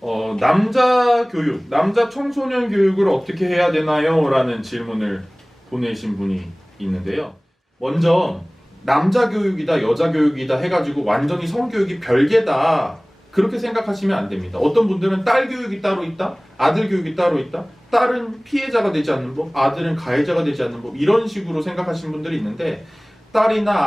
어, 남자 교육, 남자 청소년 교육을 어떻게 해야 되나요? 라는 질문을 보내신 분이 있는데요. 먼저 남자 교육이다, 여자 교육이다 해가지고 완전히 성교육이 별개다. 그렇게 생각하시면 안 됩니다. 어떤 분들은 딸 교육이 따로 있다, 아들 교육이 따로 있다, 딸은 피해자가 되지 않는 법, 아들은 가해자가 되지 않는 법, 이런 식으로 생각하시는 분들이 있는데, 딸이나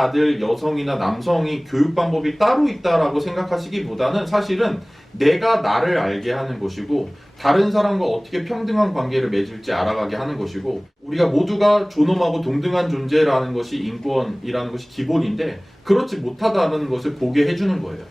아들, 여성이나 남성이 교육 방법이 따로 있다라고 생각하시기보다는 사실은 내가 나를 알게 하는 것이고 다른 사람과 어떻게 평등한 관계를 맺을지 알아가게 하는 것이고 우리가 모두가 존엄하고 동등한 존재라는 것이 인권이라는 것이 기본인데 그렇지 못하다는 것을 보게 해주는 거예요.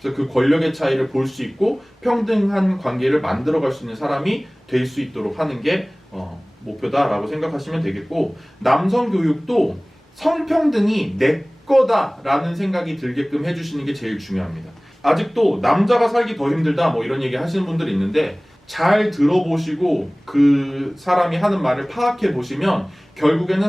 그래서 그 권력의 차이를 볼 수 있고 평등한 관계를 만들어갈 수 있는 사람이 될 수 있도록 하는 게 어, 목표다라고 생각하시면 되겠고 남성 교육도 성평등이 내 거다라는 생각이 들게끔 해주시는 게 제일 중요합니다. 아직도 남자가 살기 더 힘들다 뭐 이런 얘기 하시는 분들이 있는데 잘 들어보시고 그 사람이 하는 말을 파악해 보시면 결국에는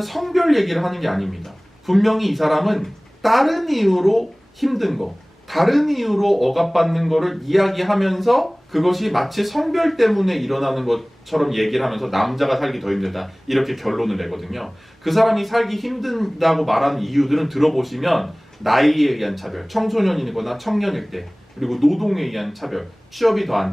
성별 얘기를 하는 게 아닙니다. 분명히 이 사람은 다른 이유로 힘든 거, 다른 이유로 억압받는 거를 이야기하면서 그것이 마치 성별 때문에 일어나는 것 처럼 얘기를 하면서 남자가 살기 더 힘들다 이렇게 결론을 내거든요. 그 사람이 살기 힘든다고 말하는 이유들은 들어보시면 나이에 의한 차별, 청소년이거나 청년일 때 그리고 노동에 의한 차별, 취업이 더 안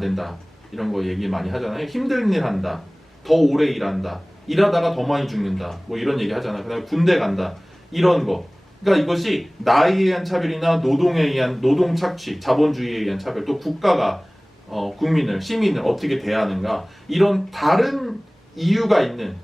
된다 이런 거 얘기 많이 하잖아요. 힘든 일 한다, 더 오래 일한다, 일하다가 더 많이 죽는다 뭐 이런 얘기 하잖아요. 그다음에 군대 간다 이런 거. 그러니까 이것이 나이에 의한 차별이나 노동에 의한 노동 착취, 자본주의에 의한 차별, 또 국가가 어, 국민을 시민을 어떻게 대하는가 이런 다른 이유가 있는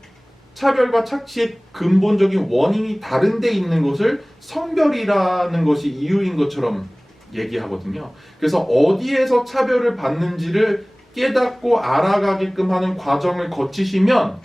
차별과 착취의 근본적인 원인이 다른 데 있는 것을 성별이라는 것이 이유인 것처럼 얘기하거든요. 그래서 어디에서 차별을 받는지를 깨닫고 알아가게끔 하는 과정을 거치시면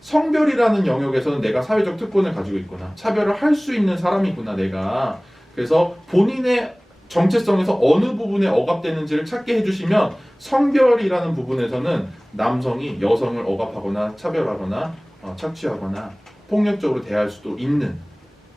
성별이라는 영역에서는 내가 사회적 특권을 가지고 있구나. 차별을 할 수 있는 사람이구나, 내가. 그래서 본인의 정체성에서 어느 부분에 억압되는지를 찾게 해주시면 성별이라는 부분에서는 남성이 여성을 억압하거나 차별하거나 어, 착취하거나 폭력적으로 대할 수도 있는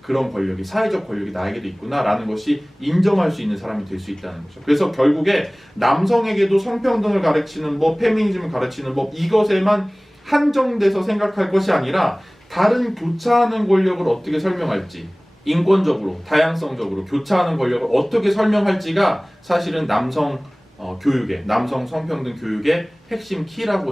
그런 권력이 사회적 권력이 나에게도 있구나라는 것이 인정할 수 있는 사람이 될 수 있다는 거죠. 그래서 결국에 남성에게도 성평등을 가르치는 법, 페미니즘을 가르치는 법 이것에만 한정돼서 생각할 것이 아니라 다른 교차하는 권력을 어떻게 설명할지 인권적으로 다양성적으로 교차하는 권력을 어떻게 설명할지가 사실은 남성 어, 교육의 남성 성평등 교육의 핵심 키라고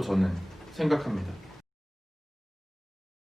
저는 생각합니다.